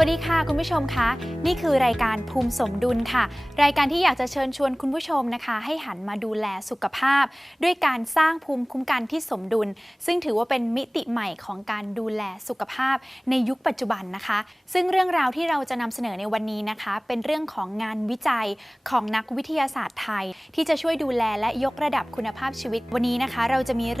วัสดีค่ะคุณผู้ชมคะนี่คือรายการภูมิสมดุลค่ะ รายการที่อยากจะเชิญชวนคุณผู้ชมนะคะ ให้หันมาดูแลสุขภาพ ด้วยการสร้างภูมิคุ้มกันที่สมดุล ซึ่งถือว่าเป็นมิติใหม่ของการดูแลสุขภาพในยุคปัจจุบันนะคะ ซึ่งเรื่องราวที่เราจะนำเสนอในวันนี้นะคะ เป็นเรื่องของงานวิจัยของนักวิทยาศาสตร์ไทย ที่จะช่วยดูแลและยกระดับคุณภาพชีวิต วันนี้นะคะ เราจะมีเ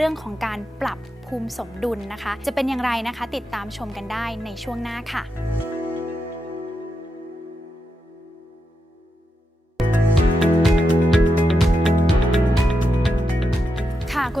รื่องของการปรับภูมิสมดุลนะคะ จะเป็นอย่างไรนะคะ ติดตามชมกันได้ในช่วงหน้าค่ะ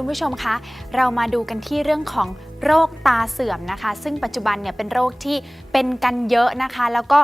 คุณผู้ชมคะ เรามาดูกันที่เรื่องของโรคตาเสื่อมนะคะ ซึ่งปัจจุบันเนี่ยเป็นโรคที่เป็นกันเยอะนะคะ แล้วก็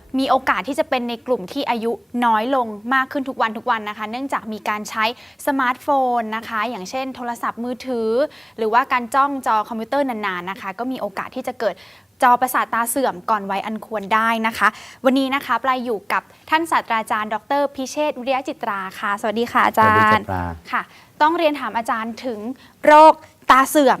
มีโอกาสที่จะเป็นในกลุ่มที่อายุน้อยลงมากขึ้นทุกวันทุกวันนะคะ เนื่องจากมีการใช้สมาร์ทโฟนนะคะ อย่างเช่น โทรศัพท์มือถือ หรือว่าการจ้องจอคอมพิวเตอร์นานๆนะคะ ก็มีโอกาสที่จะเกิด จอประสาทตาเสื่อมก่อนวัยอันควรได้นะคะ วันนี้นะคะปลายอยู่กับท่านศาสตราจารย์ ดร พิเชษฐ์วิริยะจิตราค่ะ สวัสดีค่ะอาจารย์ค่ะ ต้องเรียนถามอาจารย์ถึงโรคตาเสื่อม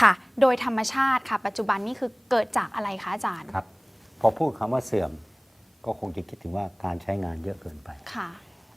ค่ะ โดยธรรมชาติค่ะ ปัจจุบันนี่คือเกิดจากอะไรคะอาจารย์ครับพอพูดคำว่าเสื่อม ก็คงจะคิดถึงว่าการใช้งานเยอะเกินไปค่ะ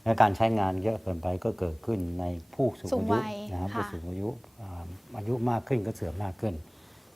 และการใช้งานเยอะเกินไปก็เกิดขึ้นในผู้สูงสูงอายุวัยนะครับค่ะผู้สูงอายุอ่าอายุมากขึ้นก็เสื่อมมากขึ้น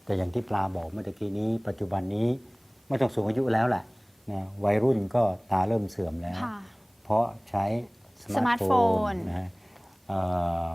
แต่อย่างที่ปลาบอกเมื่อตะกี้นี้ ปัจจุบันนี้ไม่ต้องสูงอายุแล้วแหละนะวัยรุ่นก็ตาเริ่มเสื่อมแล้ว ค่ะ เพราะใช้สสมามาร์ร์ททโฟโฟนนนะฮะเอ่อ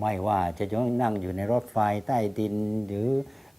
ไม่ว่าจะยังนั่งอยู่ในรถไฟใต้ดินหรือ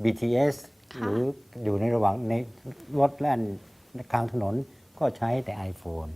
BTS ค่ะหรืออยู่ในระหว่างในรถแล่นกลางถนนก็ใช้แต่ iPhone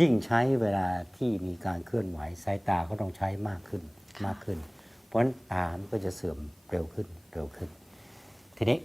ยิ่งใช้เวลาที่มีการเคลื่อนไหวสายตาก็ต้องใช้มากขึ้นมากขึ้น เพราะฉะนั้นตามันก็จะเสื่อมเร็วขึ้นเร็วขึ้น ทีนี้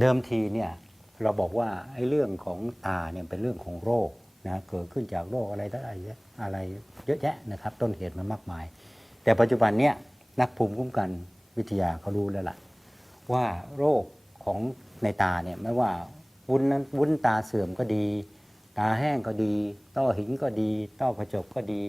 เดิมทีเนี่ยเราบอกว่าไอ้เรื่องของตาเนี่ยเป็นเรื่องของโรคนะเกิดขึ้นจากโรคอะไรได้อะไรเยอะอะไรเยอะแยะนะครับ ต้นเหตุมันมากมาย แต่ปัจจุบันเนี่ยนักภูมิคุ้มกันวิทยาเขารู้แล้วล่ะ ว่าโรคของในตาเนี่ยไม่ว่าวุ้นนั้นวุ้นตาเสื่อมก็ดี ตาแห้งก็ดี ต้อหินก็ดี ต้อกระจกก็ดี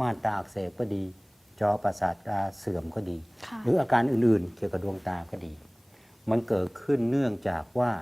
ม่านตาอักเสบก็ดี จอประสาทตาเสื่อมก็ดีค่ะหรืออาการอื่นๆ เกี่ยวกับดวงตาก็ดี มันเกิดขึ้นเนื่องจากว่า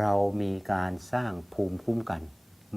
เรามีการสร้างภูมิคุ้มกัน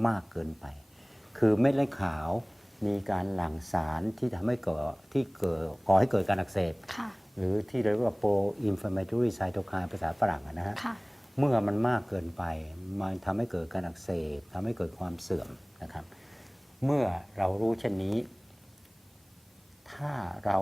มากเกินไป คือเม็ดเลือดขาวมีการหลั่งสารที่ทำให้เกิดที่เกิดก่อให้เกิดการอักเสบค่ะหรือที่เรียกว่า pro inflammatory cytokine ภาษาฝรั่งอะนะฮะค่ะเมื่อมันมากเกินไป มันทำให้เกิดการอักเสบทำให้เกิดความเสื่อมนะครับ เมื่อเรารู้เช่นนี้ ถ้าเรา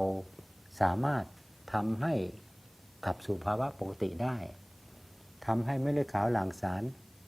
สามารถทำให้ กลับสู่ภาวะปกติได้ทำให้เม็ดเลือดขาวหลั่งสาร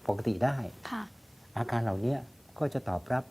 ปกติได้ค่ะอาการเหล่านี้ก็จะตอบรับ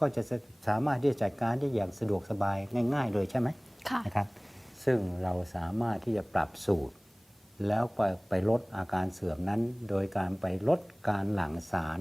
ก็จะสามารถที่จะจัดการได้อย่างสะดวกสบายง่าย ๆ เลยใช่ไหมค่ะนะครับ ซึ่งเราสามารถที่จะปรับสูตร แล้วไปไปลดอาการเสื่อมนั้น โดยการไปลดการหลั่งสาร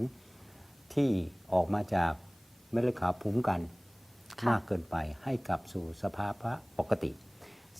ที่ออกมาจากเม็ดเลือดขาวภูมิคุ้มกันค่ะมากเกินไปให้กลับสู่สภาวะปกติ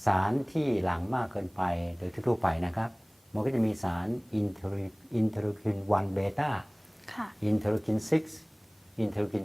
สารที่หลั่งมากเกินไปโดยทั่วๆไปนะครับ มันก็จะมีสารอินเทอร์อินเทอร์คิน1เบต้าค่ะอินเทอร์คิน6อินเทอร์คิน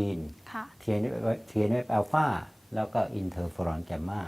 17ค่ะ TNF อัลฟาแล้วก็อินเทอร์ฟอรอนแกมมา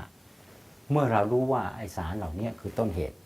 เมื่อเรารู้ว่าไอสารเหล่านี้คือต้นเหตุ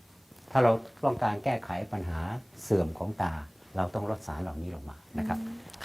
ถ้าเราต้องการแก้ไขปัญหาเสื่อมของตา เราต้องลดสารเหล่านี้ลงมานะครับ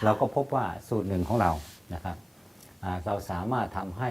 เราก็พบว่าสูตรหนึ่งของเรานะครับอ่าเราสามารถทำให้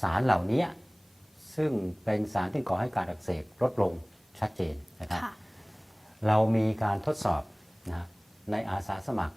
สารเหล่านี้ ซึ่งเป็นสารที่ก่อให้การอักเสบลดลงชัดเจนนะครับค่ะเรามีการทดสอบนะในอาสาสมัคร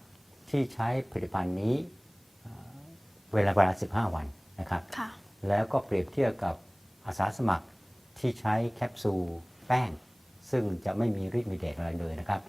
ที่ใช้ผลิตภัณฑ์นี้เอ่อเวลาเวลา 15 วันนะครับค่ะแล้วก็เปรียบเทียบกับอาสาสมัครที่ใช้แคปซูลแป้ง ซึ่งจะไม่มีฤทธิ์มีเดชอะไรเลยนะครับ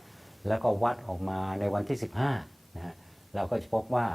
แล้วก็วัดออกมาในวันที่ 15นะฮะเราก็จะพบว่า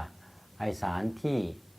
ไอสารที่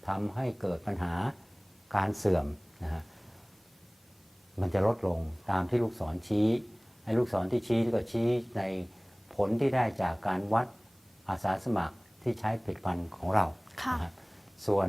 ทำให้เกิดปัญหาการเสื่อมนะฮะ มันจะลดลงตามที่ลูกศรชี้ไอ้ลูกศรที่ชี้ก็ชี้ในผลที่ได้จากการวัดอาสาสมัครที่ใช้ผลิตภัณฑ์ของเราค่ะนะครับส่วน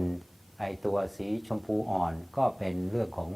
ไอ้ตัวสีชมพูอ่อนก็เป็นเรื่องของ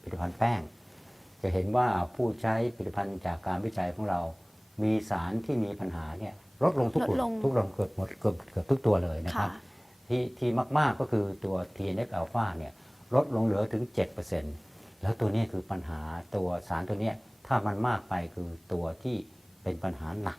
ผลิตภัณฑ์แป้ง จะเห็นว่าผู้ใช้ผลิตภัณฑ์จากการวิจัยของเรา มีสารที่มีปัญหาเนี่ยลดลงทุกลดลงทุกลงเกือบหมดเกือบเกือบทุกตัวเลยนะครับค่ะที่ที่มาก ๆก็คือตัว TNF อัลฟาเนี่ยลดลงเหลือถึง 7% แล้วตัวนี้คือปัญหาตัวสารตัวเนี้ยถ้ามันมากไปคือตัวที่เป็นปัญหาหนัก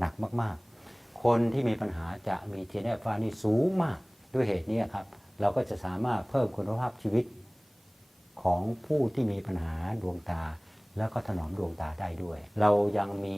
หนักมากๆ คนที่มีปัญหาจะมี TNF อัลฟานี่สูงมากด้วยเหตุนี้ครับ เราก็จะสามารถเพิ่มคุณภาพชีวิตของผู้ที่มีปัญหาดวงตา แล้วก็ถนอมดวงตาได้ด้วย เรายังมี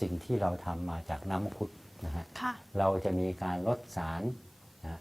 สิ่งที่เราทำมาจากน้ำมังคุดนะฮะค่ะเราจะมีการลดสารนะ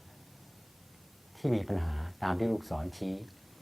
ที่มีปัญหาตามที่ลูกศรชี้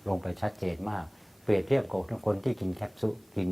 ลงไปชัดเจนมาก เปรียบเทียบกับคนที่กินแคปซูลกิน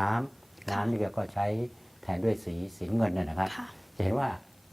น้ำน้ำนี่ก็ใช้แทนด้วยสีสีเงินนะนะครับค่ะจะเห็นว่า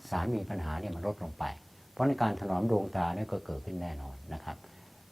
สารมีปัญหาเนี่ยมันลดลงไป เพราะในการถนอมดวงตาเนี่ยก็เกิดขึ้นแน่นอนนะครับ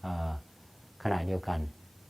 เอ่อขณะเดียวกัน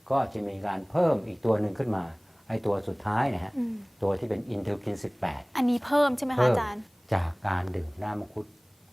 ก็จะมีการเพิ่มอีกตัวหนึ่งขึ้นมาไอ้ตัวสุดท้ายนะฮะอืมตัวที่เป็นอินเทอร์คิน 18 อันนี้เพิ่มใช่ไหมคะเพิ่มอาจารย์ จากการดื่มน้ำมังคุด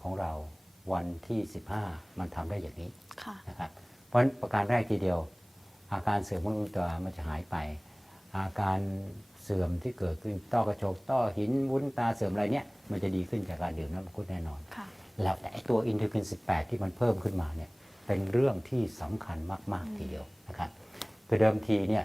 ของเราวันที่ 15 มันทำได้อย่างนี้ค่ะนะครับ เพราะฉะนั้นประการแรกทีเดียว อาการเสื่อมของดวงตามันจะหายไป อาการเสื่อมที่เกิดขึ้นต้อกระจกต้อหินวุ้นตาเสื่อมอะไรเนี่ยมันจะดีขึ้นจากการดื่มน้ำมังคุดแน่นอนค่ะแล้วแต่ไอ้ตัวอินเทอร์คิน 18 ที่มันเพิ่มขึ้นมาเนี่ยเป็นเรื่องที่สำคัญมาก ๆ ทีเดียวนะครับคือเดิมทีเนี่ย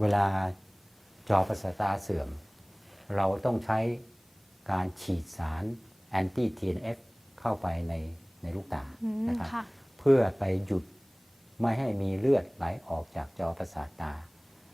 เวลาจอประสาทตาเสื่อม เราต้องใช้การฉีดสารแอนตี้ TNF เข้าไปในในลูกตาอืมนะครับค่ะเพื่อไปหยุดไม่ให้มีเลือดไหลออกจากจอประสาทตา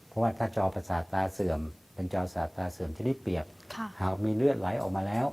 เพราะว่าถ้าจอประสาทตาเสื่อม เป็นจอประสาทตาเสื่อมชนิดเปียกค่ะหากมีเลือดไหลออกมาแล้ว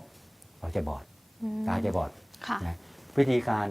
เราจะบอดอืมตาจะบอดค่ะนะวิธีการ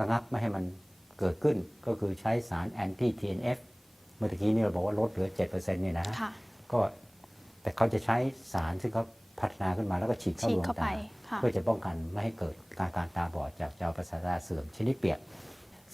ระงับไม่ให้มันเกิดขึ้นก็คือใช้สารแอนตี้ TNF เมื่อกี้นี่เราบอกว่าลดเหลือ 7%เนี่ยนะค่ะก็แต่เขาจะใช้สารซึ่งเขาพัฒนาขึ้นมาแล้วก็ฉีดเข้าฉีดดวงเข้าไปตาค่ะเพื่อจะป้องกันไม่ให้เกิดการการตาบอดจากจอประสาทตาเสื่อมชนิดเปียก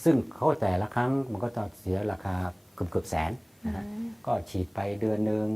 ซึ่งเขาแต่ละครั้งมันก็ต้องเสียราคาเกือบเกือบแสนนะฮะอืมก็ฉีดไปเดือนหนึ่ง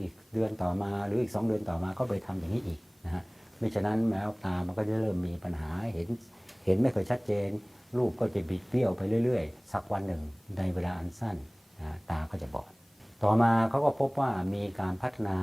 อีกเดือนต่อมาหรืออีก 2 เดือนต่อมาก็ไปทำอย่างนี้อีกนะฮะไม่ฉะนั้นแมวตามันก็จะเริ่มมีปัญหาเห็นเห็นไม่ค่อยชัดเจน รูปก็จะบิดเบี้ยวไปเรื่อยๆ สักวันหนึ่งในเวลาอันสั้นนะฮะตาก็จะบอด ต่อมาเขาก็พบว่ามีการพัฒนา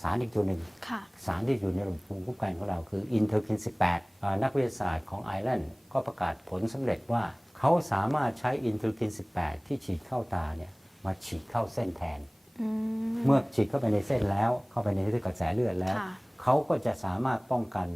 สารอีกตัวหนึ่งค่ะสารที่อยู่ในระบบภูมิคุ้มกันของเราคืออินเทอร์คิน 18อ่านักวิทยาศาสตร์ของไอร์แลนด์ก็ประกาศผลสำเร็จว่า เขาสามารถใช้อินเทอร์คิน 18 ที่ฉีดเข้าตาเนี่ยมาฉีดเข้าเส้นแทนอืมเมื่อฉีดเข้าไปในเส้นแล้ว เข้าไปในเส้นกระแสเลือดแล้วค่ะเขาก็จะสามารถป้องกัน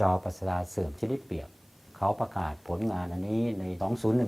จอประสาทเสื่อมชนิดเปียก เขาประกาศผลงานอันนี้ใน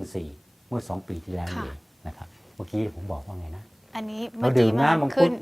2014 เมื่อ 2 ปีที่แล้วนี่ค่ะเองนะครับ เมื่อกี้ผมบอกว่าไงนะ อันนี้เราเมื่อดื่กี้มมาน้ำมังคุขึ้ดน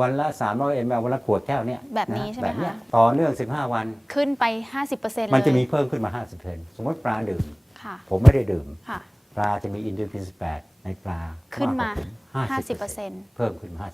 วันละ 300 ml วันละขวดแก้วเนี่ยแบบนี้ะใช่ไหมแบบเนี้ยคะต่อเนื่อง 15 วัน ขึ้นไป 50%เลย มันจะมีเพิ่มขึ้นมา 50%สมมติปลาดื่ม ค่ะ ผมไม่ได้ดื่ม ค่ะ ปลาจะมีอินเทอร์คิน18 ในปลาขึ้นมา กกว่ผม50% 50%เพิ่มขึ้นมา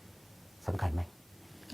50%สำคัญไหม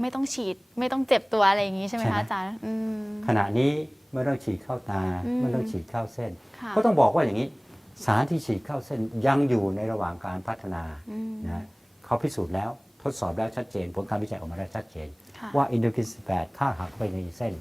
ไม่ต้องฉีดไม่ต้องเจ็บตัวอะไรอย่างนี้ใช่ไหมใช่ไหม คะอาจารย์อืม ขณะนี้ไม่ต้องฉีดเข้าตาอืม ไม่ต้องฉีดเข้าเส้น ค่ะก็ต้องบอกว่าอย่างนี้ สารที่ฉีดเข้าเส้นยังอยู่ในระหว่างการพัฒนาอืมนะเขาพิสูจน์แล้วทดสอบแล้วชัดเจน ผลการวิจัยออกมาแล้วชัดเจน ค่ะว่าอินเทอร์คิน18ค่าหักเข้าไปในเส้น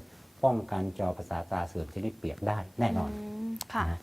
ป้องกันจอประสาทตาเสื่อมชนิดเปียกได้แน่นอน ม ค่ะ นะ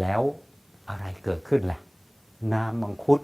แล้วอะไรเกิดขึ้นล่ะ น้ำมังคุด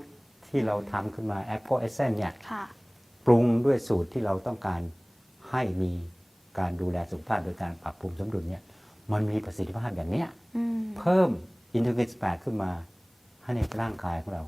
ที่เราทำขึ้นมาแอปเปิลเอเซนเนี่ย ค่ะ ปรุงด้วยสูตรที่เราต้องการให้มีการดูแลสุขภาพโดยการปรับปรุงสมดุลเนี่ย มันมีประสิทธิภาพอย่างเนี้ย อืม เพิ่มอินเทอร์คิน18ขึ้นมาให้ในร่างกายของเรา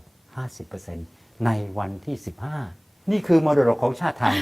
50%ในวันที่ 15 นี่คือมรดกของชาติไทย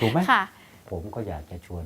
ถูกไหม ค่ะ ผมก็อยากจะชวน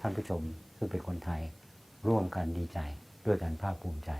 ท่านผู้ชมซึ่งเป็นคนไทยร่วมกันดีใจ ด้วยกันภาคภูมิใจ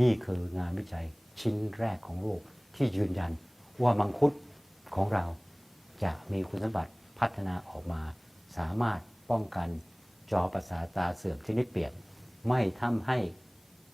นี่คืองานวิจัยชิ้นแรกของโลกที่ยืนยันว่ามังคุดของเราจะมีคุณสมบัติพัฒนาออกมา สามารถป้องกันจอประสาทตาเสื่อมชนิดเปียกไม่ทำให้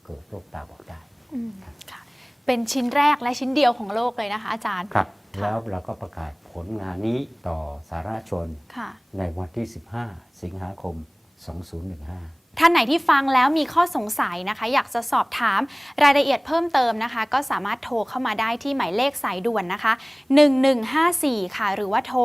เกิดโรคตาบอดได้อืมค่ะเป็นชิ้นแรกและชิ้นเดียวของโลกเลยนะคะอาจารย์ครับค่ะแล้วเราก็ประกาศผลงานนี้ต่อสาธารณชนค่ะในวันที่ 15 สิงหาคม 2015 ท่านไหนที่ฟังแล้วมีข้อสงสัยนะคะ อยากจะสอบถามรายละเอียดเพิ่มเติมนะคะ ก็สามารถโทรเข้ามาได้ที่หมายเลขสายด่วนนะคะ 1154 ค่ะ หรือว่าโทร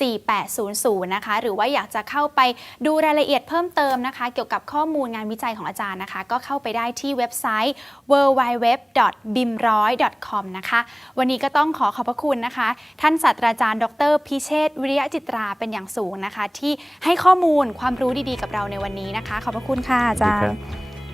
026464800 นะคะ หรือว่าอยากจะเข้าไปดูรายละเอียดเพิ่มเติมนะคะ เกี่ยวกับข้อมูลงานวิจัยของอาจารย์นะคะ ก็เข้าไปได้ที่เว็บไซต์ www.bim100.com นะคะ วันนี้ก็ต้องขอขอบพระคุณนะคะ ท่านศาสตราจารย์ ดร พิเชษฐ์วิริยะจิตราเป็นอย่างสูงนะคะ ที่ให้ข้อมูลความรู้ดีๆ กับเราในวันนี้นะคะ ขอบพระคุณค่ะอาจารย์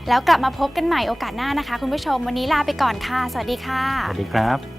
แล้วกลับมาพบกันใหม่โอกาสหน้านะคะ คุณผู้ชมวันนี้ลาไปก่อนค่ะ สวัสดีค่ะ สวัสดีครับ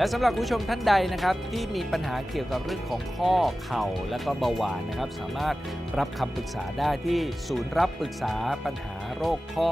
และสำหรับผู้ชมท่านใดนะครับที่มีปัญหาเกี่ยวกับเรื่องของข้อเข่าและก็เบาหวานนะครับ สามารถรับคำปรึกษาได้ที่ศูนย์รับปรึกษาปัญหาโรคข้อ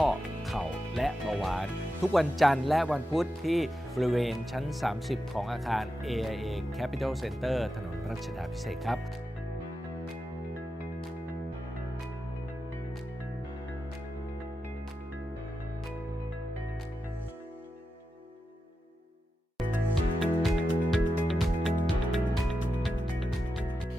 เข่าและเบาหวาน ทุกวันจันทร์และวันพุธที่บริเวณชั้น 30 ของอาคาร AIA Capital Center ถนนรัชดาพิเศษกครับ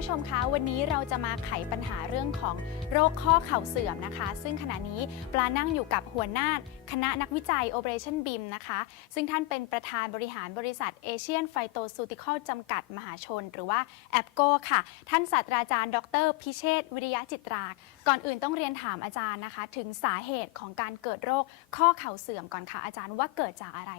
ผู้ชมคะ วันนี้เราจะมาไขปัญหาเรื่องของโรคข้อเข่าเสื่อมนะคะ ซึ่งขณะนี้ปลานั่งอยู่กับหัวหน้าคณะนักวิจัย Operation BIM นะคะ ซึ่งท่านเป็นประธานบริหารบริษัท Asian Phytoceutical จำกัดมหาชน หรือว่าแอปโกค่ะ ท่านศาสตราจารย์ ดร พิเชษวิริยะจิตรา ก่อนอื่นต้องเรียนถามอาจารย์นะคะ ถึงสาเหตุของการเกิดโรคข้อเข่าเสื่อมก่อนค่ะอาจารย์ว่าเกิดจากอะไร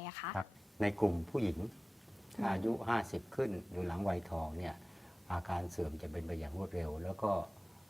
อะคะในกลุ่มผู้หญิงอายุ 50 ขึ้นหรือหลังวัยทองเนี่ย อาการเสื่อมจะเป็นไปอย่างรวดเร็ว แล้วก็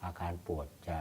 อาการปวดจะ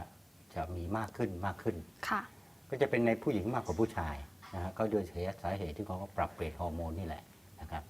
จะมีมากขึ้นมากขึ้น ค่ะ ก็จะเป็นในผู้หญิงมากกว่าผู้ชายนะฮะก็โดยสาเหตุที่เขาก็ปรับเปลี่ยนฮอร์โมนนี่แหละนะครับ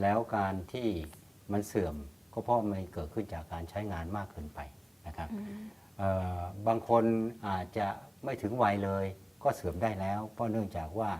แล้วการที่มันเสื่อมก็เพราะมันเกิดขึ้นจากการใช้งานมากเกินไปนะครับเอ่อบางคนอาจจะไม่ถึงวัยเลยก็เสื่อมได้แล้ว เพราะเนื่องจากว่า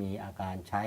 มีอาการใช้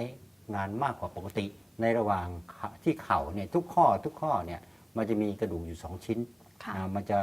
งานมากกว่าปกติ ในระหว่างขาที่เข่าเนี่ยทุกข้อทุกข้อเนี่ย มันจะมีกระดูกอยู่สองชิ้นค่ะอ่ามันจะ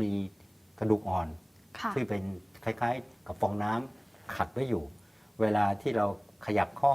มีกระดูกอ่อนค่ะที่เป็นคล้ายๆ กับฟองน้ำขัดไว้อยู่ เวลาที่เราขยับข้อ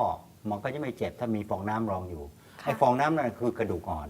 มันก็จะไม่เจ็บถ้ามีฟองน้ำรองอยู่ค่ะไอ้ฟองน้ำนั่นคือกระดูกอ่อน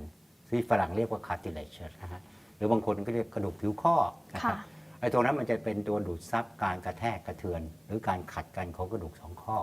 ที่ฝรั่งเรียกว่า cartilage นะฮะหรือบางคนก็เรียกกระดูกผิวข้อนะครับค่ะไอ้ตรงนั้นมันจะเป็นตัวดูดซับการกระแทกกระเทือน หรือการขัดกันของกระดูกสองข้อ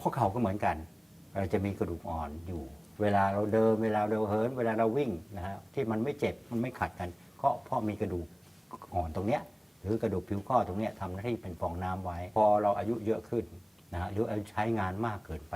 ข้อเข่าก็เหมือนกันเราจะมีกระดูกอ่อนอยู่ เวลาเราเดินเวลาเราเหิน เวลาเราวิ่งนะฮะที่มันไม่เจ็บมันไม่ขัดกัน ก็เพราะมีกระดูกอ่อนตรงเนี้ยหรือกระดูกผิวข้อตรงเนี้ยทำหน้าที่เป็นฟองน้ำไว้ พอเราอายุเยอะขึ้นนะฮะหรืออายุใช้งานมากเกินไป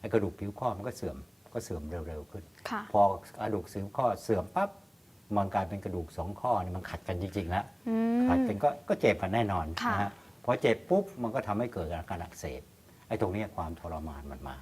ไอ้กระดูกผิวข้อมันก็เสื่อมก็เสื่อมเร็วๆขึ้นค่ะพอกระดูกผิวข้อเสื่อมปั๊บมันกลายเป็นกระดูกสองข้อนี่มันขัดกันจริงๆแล้วอืมขัดกันก็ก็เจ็บกันแน่นอนค่ะนะฮะพอเจ็บปุ๊บมันก็ทำให้เกิดอาการอักเสบไอ้ตรงเนี้ยความทรมานมันมา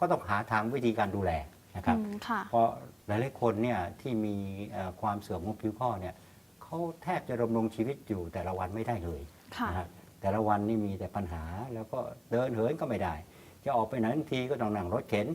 ก็ต้องหาทางวิธีการดูแลนะครับ อืมค่ะ เพราะหลายๆคนเนี่ยที่มีเอ่อความเสื่อมของผิวข้อเนี่ยเขาแทบจะดำรงชีวิตอยู่แต่ละวันไม่ได้เลยค่ะ นะฮะแต่ละวันนี่มีแต่ปัญหาแล้วก็เดินเหินก็ไม่ได้ จะออกไปไหนทันทีก็ต้องนั่งรถเข็น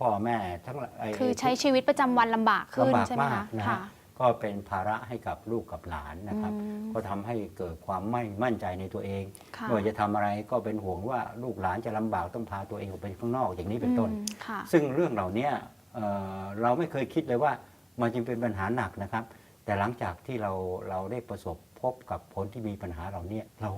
พ่อแม่ทั้งหลายไคือใช้ชีวิตประจำวันลำบากขึ้นลำบากใช่ไหมมาคะกนะค่ะฮะ ก็เป็นภาระให้กับลูกกับหลานนะครับ อืมก็ทำให้เกิดความไม่มั่นใจในตัวเองค่ะ ไม่ว่าจะทำอะไรก็เป็นห่วงว่าลูกหลานจะลำบากต้องพาตัวเองออกไปข้างนอกอย่างนี้เป็นต้น อืมค่ะ ซึ่งเรื่องเหล่านี้เอ่อเราไม่เคยคิดเลยว่ามันจึงเป็นปัญหาหนักนะครับ แต่หลังจากที่เราเราได้ประสบพบกับคนที่มีปัญหาเหล่านี้เรา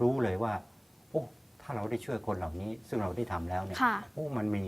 รู้เลยว่าโอ้ถ้าเราได้ช่วยคนเหล่านี้ ซึ่งเราได้ทำแล้วเนี่ยค่ะ โอ้มันมี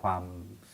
ความ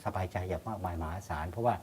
สบายใจอย่างมากมายมหาศาลเพราะว่า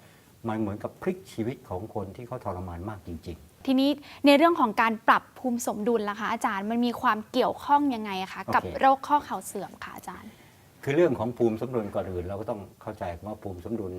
มันเหมือนกับพลิกชีวิตของคนที่เขาทรมานมากจริงทีนี้ในเรื่องของการปรับภูมิสมดุลล่ะคะอาจารย์มันมีความเกี่ยวข้องยังไงอะคะโอเคกับโรคข้อเข่าเสื่อมค่ะอาจารย์ๆคือเรื่องของภูมิสมดุลก่อนอื่นเราก็ต้องเข้าใจว่าภูมิสมดุล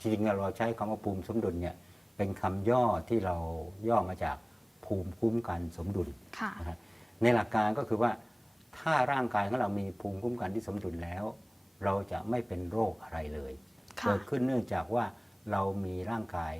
จริงๆเราใช้คำว่าภูมิสมดุลเนี่ยเป็นคำย่อที่เราย่อมาจากภูมิคุ้มกันสมดุลค่ะนะฮะในหลักการก็คือว่าถ้าร่างกายของเรามีภูมิคุ้มกันที่สมดุลแล้ว เราจะไม่เป็นโรคอะไรเลยค่ะเกิดขึ้นเนื่องจากว่า เรามีร่างกาย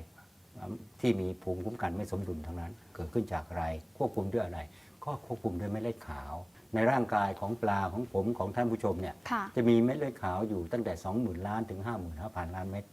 ที่มีภูมิคุ้มกันไม่สมดุลทั้งนั้น เกิดขึ้นจากอะไร ควบคุมด้วยอะไร ก็ควบคุมด้วยเม็ดเลือดขาว ในร่างกายของปลาของผมของท่านผู้ชมเนี่ยค่ะจะมีเม็ดเลือดขาวอยู่ตั้งแต่ 20,000 ล้านถึง 55,000 ล้านเม็ด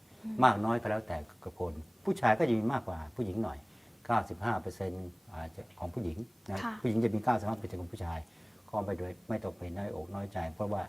มากน้อยก็แล้วแต่กระคน ผู้ชายก็จะมีมากกว่าผู้หญิงหน่อย 95%อาจจะของผู้หญิงนะค่ะผู้หญิงจะมี 95%ของผู้ชาย ก็ไม่โดยไม่ต้องไปน้อยอกน้อยใจ เพราะว่า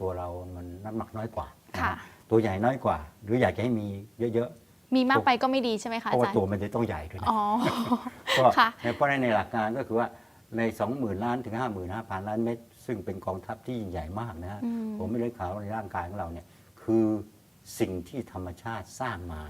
ตัวเรามันน้ำหนักน้อยกว่านะค่ะฮะ ตัวใหญ่น้อยกว่า หรืออยากจะให้มีเยอะมีมากไปก็ไม่ดีใช่ไหมคะเพราะอาว่าจารย์ ตัวมันจะต้องใหญ่ด้วยนะอ๋อ ก็ค่ะในเพราะฉะนั้นในหลักการก็คือว่าใน 20,000 ล้านถึง 55,000 ล้านเม็ดซึ่งเป็นกองทัพที่ยิ่งใหญ่มากนะฮะอืม ผมไม่เลือดขาวในร่างกายของเราเนี่ยคือสิ่งที่ธรรมชาติสร้างมา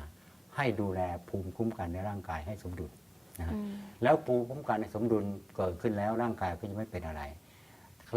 ให้ดูแลภูมิคุ้มกันในร่างกายให้สมดุลนะฮะ อืมแล้วภูมิคุ้มกันในสมดุลเกิดขึ้นแล้วร่างกายก็จะไม่เป็นอะไร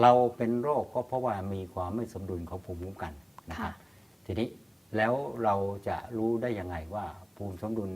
เราเป็นโรคก็เพราะว่ามีความไม่สมดุลของภูมิคุ้มกันนะครับค่ะ ทีนี้แล้วเราจะรู้ได้ยังไงว่าภูมิสมดุล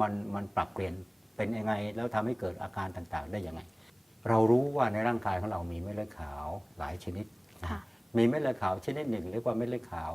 มันมันปรับเปลี่ยนเป็นยังไง แล้วทำให้เกิดอาการต่างๆ ได้ยังไง เรารู้ว่าในร่างกายของเรามีเม็ดเลือดขาวหลายชนิดนะค่ะมีเม็ดเลือดขาวชนิดหนึ่งเรียกว่าเม็ดเลือดขาว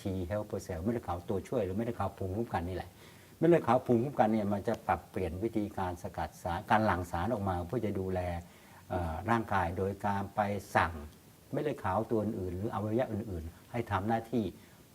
T helper cell เม็ดเลือดขาวตัวช่วยหรือเม็ดเลือดขาวภูมิคุ้มกันนี่แหละเม็ดเลือดขาวภูมิคุ้มกันเนี่ยมันจะปรับเปลี่ยนวิธีการสกัดสารการหลั่งสารออกมา เพื่อจะดูแลเอ่อร่างกายโดยการไปสั่งเม็ดเลือดขาวตัวอื่นๆหรืออวัยวะอื่นๆ ให้ทำหน้าที่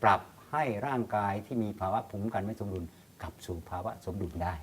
ปรับให้ร่างกายที่มีภาวะภูมิคุ้มกันไม่สมดุลกลับสู่ภาวะสมดุลได้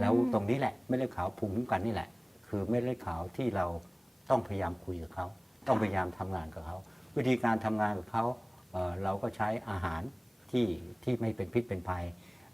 แล้วตรงนี้แหละเม็ดเลือดขาวภูมิคุ้มกันนี่แหละ คือเม็ดเลือดขาวที่เราต้องพยายามคุยกับเขาต้องพยายามทำงานกับเขาวิธีการทำงานกับเขาเอ่อเราก็ใช้อาหารที่ที่ไม่เป็นพิษเป็นภัย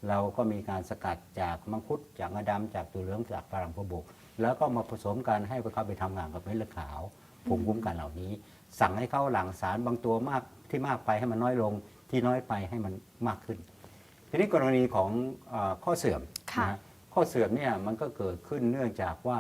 เราก็มีการสกัดจากมังคุดจากงาดำจากตัวเหลืองจากฝรั่งพวบกแล้วก็มาผสมกันให้เขาไปทำงานกับเม็ดเลือดขาวภูมิคุ้มกันเหล่านี้ สั่งให้เขาหลั่งสารบางตัวมาก ที่มากไปให้มันน้อยลง ที่น้อยไปให้มันมากขึ้น ทีนี้กรณีของเออข้อเสื่อมค่ะนะข้อเสื่อมเนี่ยมันก็เกิดขึ้นเนื่องจากว่า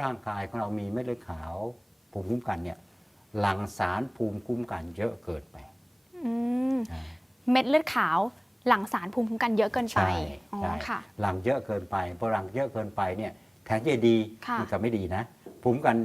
ร่างกายของเรามีเม็ดเลือดขาวภูมิคุ้มกันเนี่ยหลั่งสารภูมิคุ้มกันเยอะเกินไปอืมอ่า เม็ดเลือดขาวหลั่งสารภูมิคุ้มกันเยอะเกินไปใช่อ๋อใช่ค่ะ หลังเยอะเกินไปพอหลังเยอะเกินไปเนี่ยแทนที่จะดีค่ะ มัจะไม่ดีนะภูมิคุ้มกัน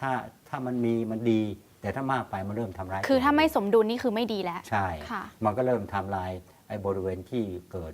ถ้าถ้ามันมีมันดี แต่ถ้ามากไปมันเริ่มทำร้ายคือถ้าไม่ตัวสมดุลนี่คือไม่ดีแล้ว ใช่ ค่ะ มันก็เริ่มทำลายไอ้บริเวณที่เกิด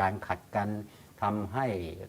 การขัดกันทำให้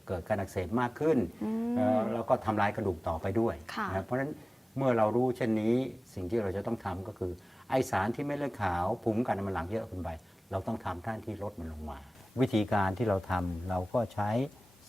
เกิดการอักเสบมากขึ้นอืม เอ่อแล้วก็ทำลายกระดูกต่อไปด้วยค่ะ นะเพราะฉะนั้นเมื่อเรารู้เช่นนี้สิ่งที่เราจะต้องทำก็คือ ไอสารที่เม็ดเลือดขาวภูมิคุ้มกันมันหลังเยอะเกินไปเราต้องทำท่านที่ลดมันลงมา วิธีการที่เราทำเราก็ใช้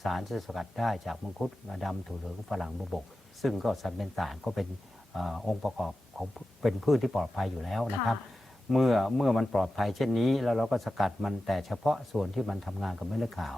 สารที่สกัดได้จากมังคุดงาดำถั่วเหลืองฝรั่งบวบก ซึ่งก็สันเป็นสารก็เป็นเออองค์ประกอบ ของเป็นพืชที่ปลอดภัยอยู่แล้วนะครับค่ะเมื่อเมื่อมันปลอดภัยเช่นนี้ แล้วเราก็สกัดมันแต่เฉพาะส่วนที่มันทำงานกับเม็ดเลือดขาว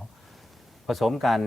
ผสมกัน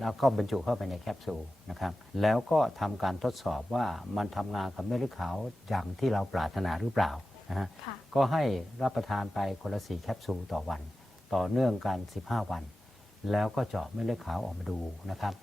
แล้วก็บรรจุเข้าไปในแคปซูลนะครับ แล้วก็ทำการทดสอบว่ามันทำงานกับเม็ดเลือดขาวอย่างที่เราปรารถนาหรือเปล่านะฮะค่ะก็ให้รับประทานไปคนละสี่แคปซูลต่อวัน ต่อเนื่องกัน 15 วัน แล้วก็เจาะเม็ดเลือดขาวออกมาดูนะครับ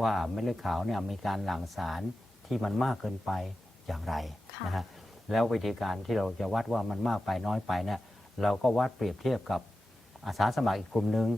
ว่าเม็ดเลือดขาวเนี่ยมีการหลั่งสารที่มันมากเกินไป อย่างไรค่ะนะฮะแล้ววิธีการที่เราจะวัดว่ามันมากไปน้อยไปเนี่ยเราก็วัดเปรียบเทียบกับอาสาสมัครอีกกลุ่มหนึ่ง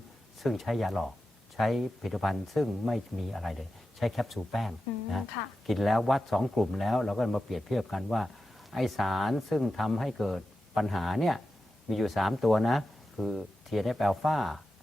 ซึ่งใช้ยาหลอกใช้ผลิตภัณฑ์ซึ่งไม่มีอะไรเลย ใช้แคปซูลแป้งอืมนะค่ะกินแล้ววัด 2 กลุ่มแล้ว เราก็มาเปรียบเทียบกันว่า ไอสารซึ่งทำให้เกิดปัญหาเนี่ยมีอยู่ 3 ตัวนะ คือ TNF อ l p h a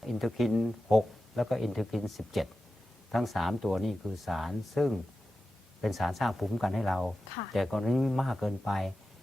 อินเทอร์คิน 6 แล้วก็อินเทอร์คิน 17 ทั้ง 3 ตัวนี่คือสารซึ่ง เป็นสารสร้างภูมิคุ้มกันให้เรา ค่ะ แต่กรณีนี้มากเกินไป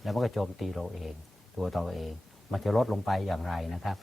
แล้วมันก็โจมตีเราเอง ตัวเราเอง มันจะลดลงไปอย่างไรนะครับ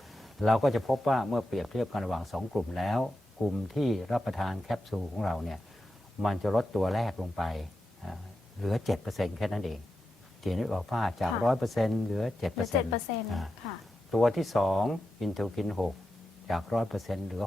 เราก็จะพบว่าเมื่อเปรียบเทียบกันระหว่าง 2 กลุ่มแล้ว กลุ่มที่รับประทานแคปซูลของเราเนี่ยมันจะลดตัวแรกลงไปอ่าเหลือ 7%แค่นั้นเองทีนี้บอกว่าจาก ค่ะ 100%เหลือ 7%เหลือเจ็ดเปอร์เซ็นต์อ่าค่ะ ตัวที่ 2 อินเทอร์คิน 6 จาก 100%เหลือ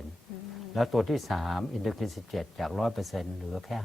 65%แล้วตัวที่ 3 อินเทอร์คิน 17 จาก 100%เหลือแค่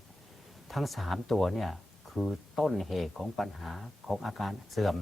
50%ทั้ง 3 ตัวเนี่ยคือต้นเหตุของปัญหาของอาการเสื่อม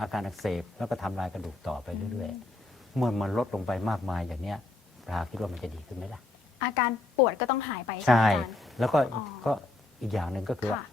อาการอักเสบ แล้วก็ทำลายกระดูกต่อไปเรื่อยๆ เมื่อมันลดลงไปมากมายอย่างเนี้ยปลาคิดว่ามันจะดีขึ้นไหมล่ะ อาการปวดก็ต้องหายไปใช่ไหมใช่อาจารย์ แล้วก็อ๋อ ก็อีกอย่างหนึ่งก็คือว่าค่ะ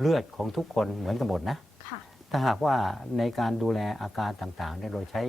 เลือดของทุกคนเหมือนกันหมดนะ ค่ะ ถ้าหากว่าในการดูแลอาการต่างๆเนี่ยโดยใช้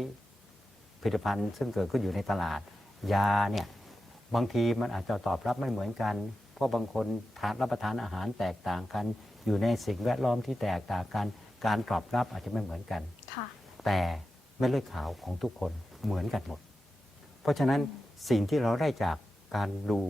ผลิตภัณฑ์ซึ่งเกิดขึ้นอยู่ในตลาดยาเนี่ยบางทีมันอาจจะตอบรับไม่เหมือนกัน เพราะบางคนทานรับประทานอาหารแตกต่างกัน อยู่ในสิ่งแวดล้อมที่แตกต่างกัน การตอบรับอาจจะไม่เหมือนกันค่ะแต่เม็ดเลือดขาวของทุกคนเหมือนกันหมด เพราะฉะนั้นสิ่งที่เราได้จากการดู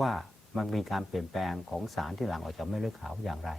ว่ามันมีการเปลี่ยนแปลงของสารที่หลั่งออกจากเม็ดเลือดขาวอย่างไร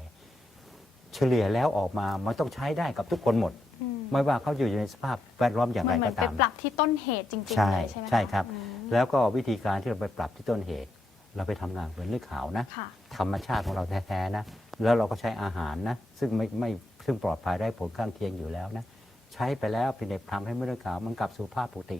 เฉลี่ยแล้วออกมามันต้องใช้ได้กับทุกคนหมดอืม ไม่ว่าเขาอยู่ในสภาพแวดล้อมอย่างมัไรนเหมืก็อนไปตามปรับที่ต้นเหตุจริงๆใช่เลยใช่ไหมะใช่ครับ อืมแล้วก็วิธีการที่เราไปปรับที่ต้นเหตุ เราไปทำงานเป็นเลือดขาวนะ ค่ะ ธรรมชาติของเราแท้ๆนะ แล้วเราก็ใช้อาหารนะ ซึ่งไม่ไม่ซึ่งปลอดภัยได้ผลข้างเคียงอยู่แล้วนะ ใช้ไปแล้วเป็นเด็กทำให้เม็ดเลือดขาวมันกลับสู่ภาพปกติ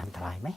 อันตรายไหม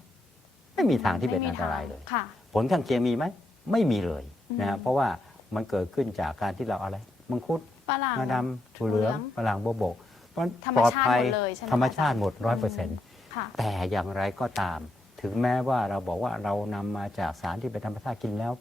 ไม่มีทางที่เป็นไม่มีอันตรายเลยทงค่ะ ผลข้างเคียงมีไหม ไม่มีเลยนะอืฮะม เพราะว่ามันเกิดขึ้นจากการที่เราอะไร มังคุดฝรั่ง งาดำถั่วเหลืองถั่วเหลืองฝรั่งโบวบก เพราะธรรมปลอดชาติภัยหมดเลยใช่ไหมธรรมชาติอาจารย์หมดร้อยเปอร์เซ็นต์ค่ะ แต่อย่างไรก็ตาม ถึงแม้ว่าเราบอกว่าเรานำมาจากสารที่เป็นธรรมชาติกินแล้ว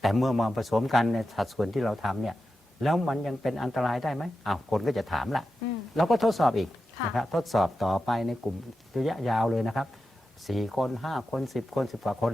แต่เมื่อมาผสมกันในสัดส่วนที่เราทำเนี่ยแล้วมันยังเป็นอันตรายได้ไหมอ้าวคนก็จะถามละ อืม เราก็ทดสอบอีกค่ะนะครับทดสอบต่อไปในกลุ่มระยะยาวเลยนะครับ 4 คน 5 คน 10 คน 10 กว่าคน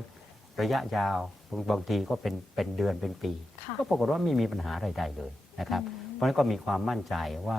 ระยะยาวบางบางทีก็เป็นเป็นเดือนเป็นปี ค่ะก็ปรากฏว่าไม่มีปัญหาใดๆเลยนะครับเพราะฉะนั้นก็มีความมั่นใจว่า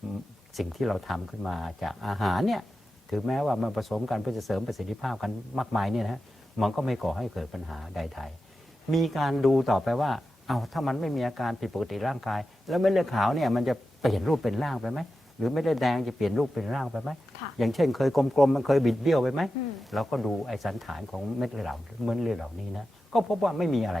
อืม สิ่งที่เราทำขึ้นมาจากอาหารเนี่ยถึงแม้ว่ามันผสมกันเพื่อจะเสริมประสิทธิภาพกันมากมายเนี่ยนะฮะมันก็ไม่ก่อให้เกิดปัญหาใดๆมีการดูต่อไปว่าเอาถ้ามันไม่มีอาการผิดปกติร่างกาย แล้วเม็ดเลือดขาวเนี่ยมันจะเปลี่ยนรูปเป็นร่างไปไหมหรือไม่ได้แดงจะเปลี่ยนรูปเป็นร่างไปไหมค่ะอย่างเช่นเคยกลมๆมันเคยบิดเบี้ยวไปไหมอืมเราก็ดูไอสันฐานของเม็ดเลือดเหล่าเม็ดเลือดเหล่านี้นะก็พบว่าไม่มีอะไร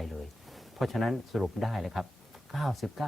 เลย เพราะฉะนั้นสรุปได้เลยครับ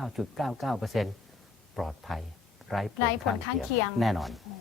99.99%ปลอดภัย ไร้ผลไร้ผลข้างเคียงแน่นอนโอ้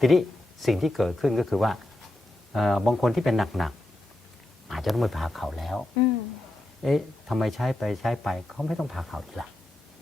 ทีนี้สิ่งที่เกิดขึ้นก็คือว่าเอ่อบางคนที่เป็นหนักๆอาจจะต้องไปผ่าเข่าแล้วอืมเอ๊ะทำไมใช้ไปใช้ไปเขาไม่ต้องผ่าเข่าอีกล่ะ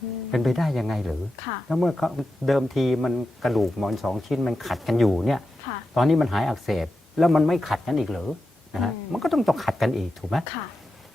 อืมเป็นไปได้ยังไงหรือค่ะแล้วเมื่อเขาเดิมทีมันกระดูกหมอนสองชิ้นมันขัดกันอยู่เนี่ยค่ะตอนนี้มันหายอักเสบแล้วมันไม่ขัดกันอีกเหรือนะฮะอืมมันก็ต้องต้องขัดกันอีกถูกไหมค่ะ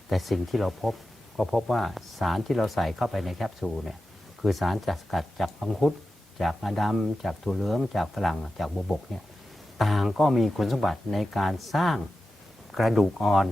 แต่สิ่งที่เราพบก็พบว่าสารที่เราใส่เข้าไปในแคปซูลเนี่ย คือสารจากสกัดจากพังคุด จากงาดำจากถั่วเหลืองจากฝรั่งจากบัวบกเนี่ยต่างก็มีคุณสมบัติในการสร้างกระดูกอ่อน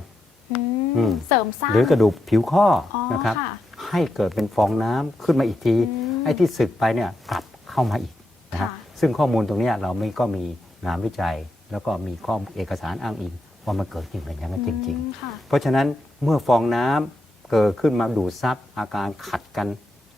อือืมมเสริมสร้างหรือกระดูกผิวข้อออนะครับค่ะให้เกิดเป็นฟองน้ำขึ้นมาอีกทีอืมไอ้ที่สึกไปเนี่ยกลับเข้ามาอีกนะฮะค่ะซึ่งข้อมูลตรงเนี้ยเราไม่ก็มีงานวิจัย แล้วก็มีข้อเอกสารอ้างอิงว่ามันเกิดจริงเป็นอย่างนั้นจริงอืมค่ะๆเพราะฉะนั้นเมื่อฟองน้ำเกิดขึ้นมาดูดซับอาการขัดกัน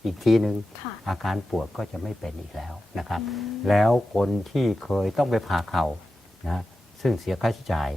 อีกทีหนึ่งค่ะ อาการปวดก็จะไม่เป็นอีกแล้วนะครับอืมแล้วคนที่เคยต้องไปผ่าเข่านะซึ่งเสียค่าใช้จ่าย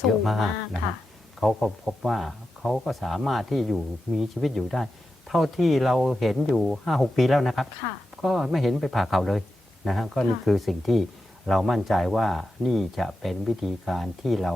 สูเยอะงมามากกนะครัค่ะ บเขาก็พบว่าเขาก็สามารถที่อยู่มีชีวิตอยู่ได้ เท่าที่เราเห็นอยู่ 5-6 ปีแล้วนะครับ ค่ะ ก็ไม่เห็นไปผ่าเข่าเลยนะฮะก็นี่ค่ะ คือสิ่งที่เรามั่นใจว่านี่จะเป็นวิธีการที่เรา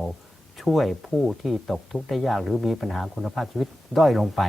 ช่วยผู้ที่ตกทุกข์ได้ยาก หรือมีปัญหาคุณภาพชีวิตด้อยลงไป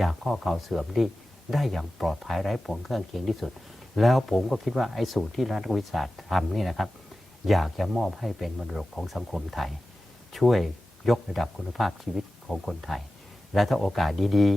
จากข้อเข่าเสื่อมที่ ได้อย่างปลอดภัยไร้ผลข้างเคียงที่สุด แล้วผมก็คิดว่าไอ้สูตรที่นักวิทยาศาสตร์ทำนี่นะครับ อยากจะมอบให้เป็นมรดกของสังคมไทย ช่วยยกระดับคุณภาพชีวิตของคนไทย และถ้าโอกาสดี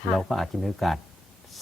ค่ะๆเราก็อาจจะมีโอกาส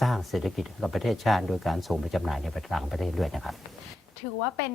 สร้างเศรษฐกิจให้กับประเทศชาติ โดยการส่งไปจำหน่ายในต่างประเทศด้วยนะครับ ถือว่าเป็น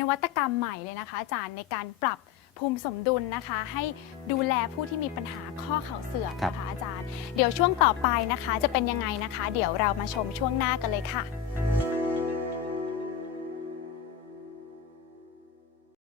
นวัตกรรมใหม่เลยนะคะ อาจารย์ในการปรับ ภูมิสมดุลนะคะ ให้ดูแลผู้ที่มีปัญหาข้อเข่าเสื่อมครับ นะคะอาจารย์ เดี๋ยวช่วงต่อไปนะคะ จะเป็นยังไงนะคะ เดี๋ยวเรามาชมช่วงหน้ากันเลยค่ะ